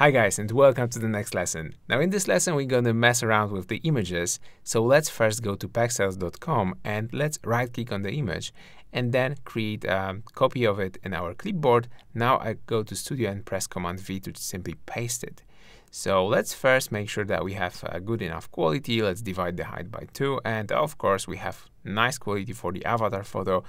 Hi guys and welcome to the next lesson. Now in this lesson we're going to mess around with the images. So let's first go to pexels.com and let's right click on the image and then create a copy of it in our clipboard. Now I go to Studio and press Command V to simply paste it. So let's first make sure that we have a good enough quality. Let's divide the height by 2 and of course we have nice quality for the avatar photo.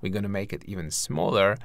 We're going to make it even smaller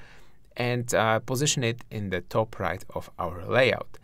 and uh, position it in the top right of our layout.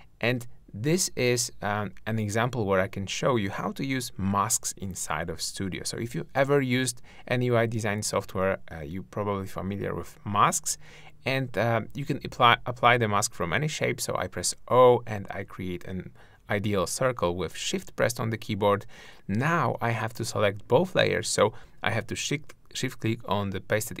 And this is um, an example where I can show you how to use masks inside of Studio. So if you've ever used any UI design software, uh, you're probably familiar with masks. And uh, you can apply, apply the mask from any shape. So I press O and I create an ideal circle with shift pressed on the keyboard. Now I have to select both layers. So I have to shift, shift click on the pasted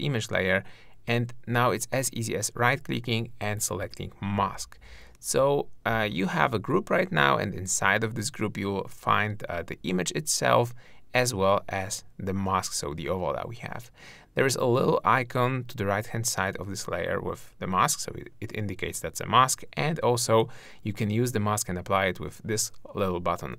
image layer. And now it's as easy as right clicking and selecting mask. So uh, you have a group right now, and inside of this group, you will find uh, the image itself as well as the mask, so the oval that we have. There is a little icon to the right hand side of this layer with the mask, so it, it, indicates that's a mask. And also, you can use the mask and apply it with this little button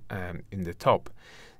um, in the top.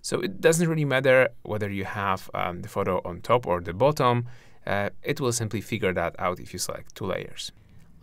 So it doesn't really matter whether you have um, the photo on top or the bottom. Uh, it will simply figure that out if you select two layers.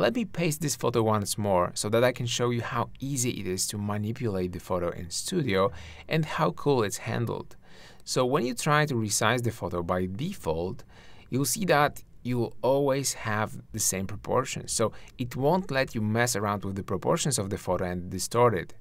Let me paste this photo once more so that I can show you how easy it is to manipulate the photo in Studio and how cool it's handled. So when you try to resize the photo by default, you'll see that you will always have the same proportions. So it won't let you mess around with the proportions of the photo and distort it.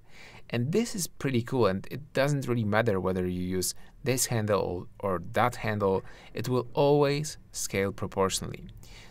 And this is pretty cool and it doesn't really matter whether you use this handle or that handle, it will always scale proportionally.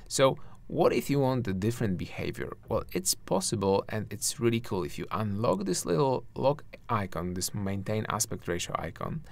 So what if you want a different behavior? Well, it's possible and it's really cool. If you unlock this little lock icon, this maintain aspect ratio icon,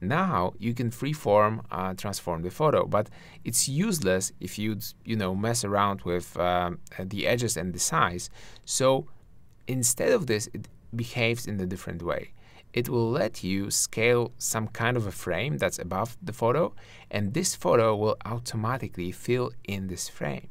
now you can freeform uh, transform the photo, but it's useless if you you know mess around with um, the edges and the size. So instead of this, it behaves in a different way. It will let you scale some kind of a frame that's above the photo, and this photo will automatically fill in this frame.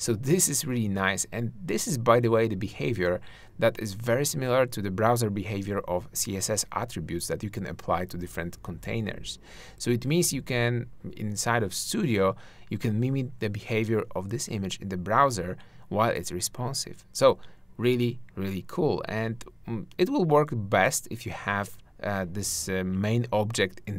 So this is really nice. And this is, by the way, the behavior that is very similar to the browser behavior of CSS attributes that you can apply to different containers. So it means you can, inside of Studio, you can mimic the behavior of this image in the browser while it's responsive. So really, really cool. And um, it will work best if you have uh, this uh, main object in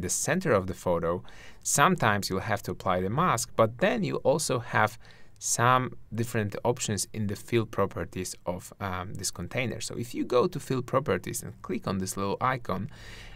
the center of the photo. Sometimes you'll have to apply the mask, but then you also have some different options in the fill properties of um, this container. So if you go to fill properties and click on this little icon,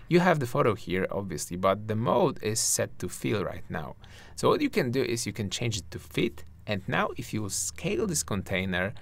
you have the photo here, obviously, but the mode is set to fill right now. So what you can do is you can change it to fit. And now if you scale this container,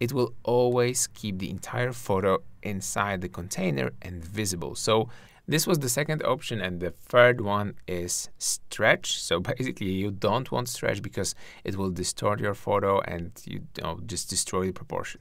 it will always keep the entire photo inside the container and visible. So this was the second option and the third one is stretch. So basically you don't want stretch because it will distort your photo and you know, just destroy the proportion.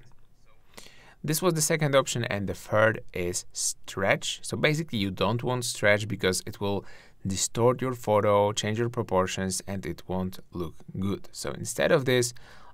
This was the second option and the third is stretch. So basically you don't want stretch because it will distort your photo, change your proportions and it won't look good. So instead of this,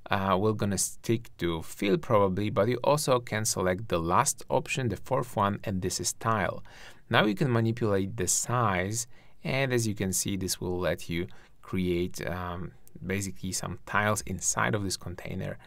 uh, we're gonna stick to fill probably, but you also can select the last option, the fourth one, and this is tile. Now you can manipulate the size and as you can see this will let you create um, basically some tiles inside of this container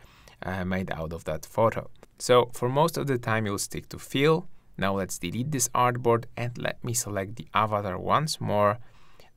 uh, made out of that photo. So for most of the time you'll stick to fill. Now let's delete this artboard and let me select the avatar once more.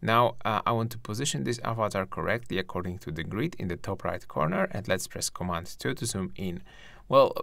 Now uh, I want to position this avatar correctly according to the grid in the top right corner and let's press Command 2 to zoom in. Well,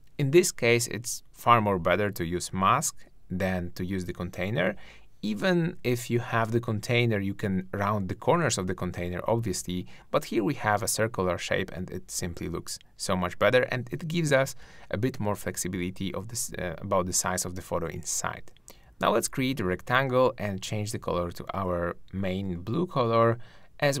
in this case it's far more better to use mask than to use the container. Even if you have the container, you can round the corners of the container, obviously, but here we have a circular shape and it simply looks so much better and it gives us a bit more flexibility of this, uh, about the size of the photo inside. Now let's create a rectangle and change the color to our main blue color as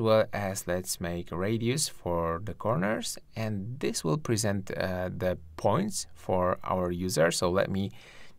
well as let's make a radius for the corners and this will present uh, the points for our user. So let me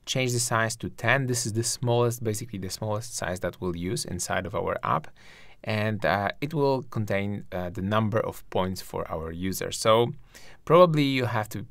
change the size to 10. This is the smallest, basically the smallest size that we'll use inside of our app. And uh, it will contain uh, the number of points for our user. So probably you have to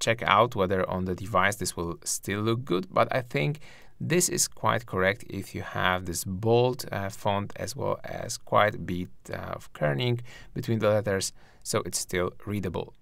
check out whether on the device this will still look good, but I think this is quite correct if you have this bold uh, font as well as quite a bit uh, of kerning between the letters, so it's still readable.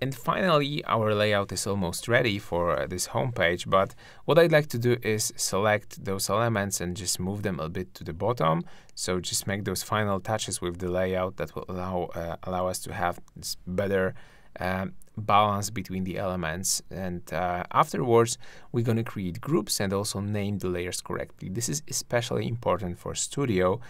And finally, our layout is almost ready for uh, this homepage, but what I'd like to do is select those elements and just move them a bit to the bottom. So just make those final touches with the layout that will allow, uh, allow us to have this better um, balance between the elements. And uh, afterwards, we're going to create groups and also name the layers correctly. This is especially important for Studio.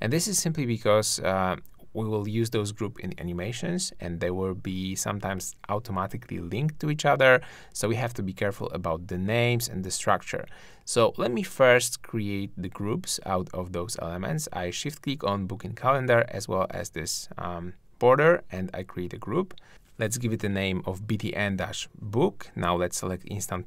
And this is simply because uh, we will use those group in animations and they will be sometimes automatically linked to each other. So we have to be careful about the names and the structure. So let me first create the groups out of those elements. I shift click on booking calendar as well as this um, border and I create a group. Let's give it the name of btn-book. Now let's select instant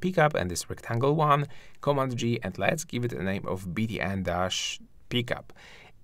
pickup and this rectangle one, Command G, and let's give it the name of btn-pickup.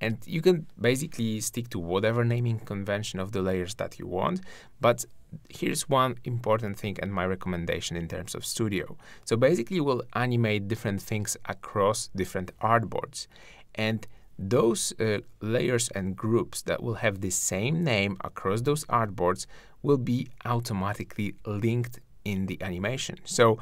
And you can basically stick to whatever naming convention of the layers that you want. But here's one important thing and my recommendation in terms of Studio. So basically, we'll animate different things across different artboards. And those uh, layers and groups that will have the same name across those artboards will be automatically linked in the animation. So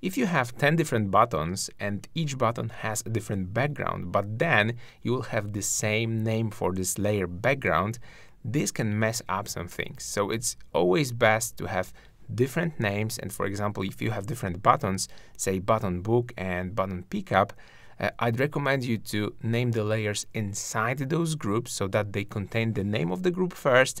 if you have 10 different buttons and each button has a different background, but then you will have the same name for this layer background, this can mess up some things. So it's always best to have different names. And for example, if you have different buttons, say button book and button pickup, uh, I'd recommend you to name the layers inside those groups so that they contain the name of the group first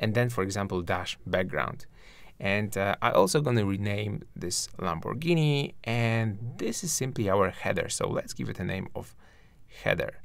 and then, for example, dash background. And uh, I'm also going to rename this Lamborghini, and this is simply our header. So let's give it a name of header.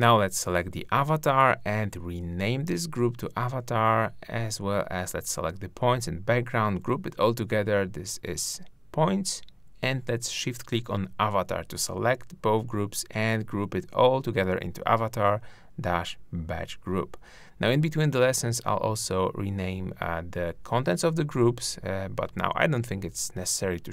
Now let's select the avatar and rename this group to avatar, as well as let's select the points and background, group it all together. This is points. And let's shift click on avatar to select both groups and group it all together into avatar dash batch group. Now in between the lessons, I'll also rename uh, the contents of the groups, uh, but now I don't think it's necessary to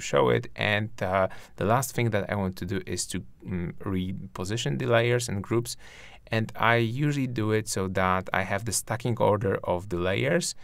show it. And uh, the last thing that I want to do is to um, reposition the layers and groups. And I usually do it so that I have the stacking order of the layers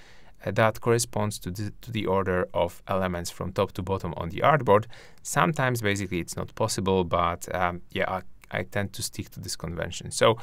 uh, that corresponds to the, to the order of elements from top to bottom on the artboard. Sometimes basically it's not possible, but um, yeah, I, I tend to stick to this convention. So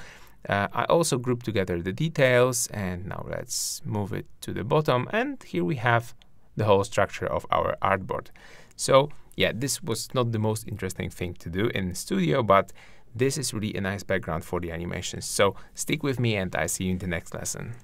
uh, I also grouped together the details and now let's move it to the bottom and here we have the whole structure of our artboard. So yeah, this was not the most interesting thing to do in Studio, but this is really a nice background for the animations. So stick with me and I see you in the next lesson.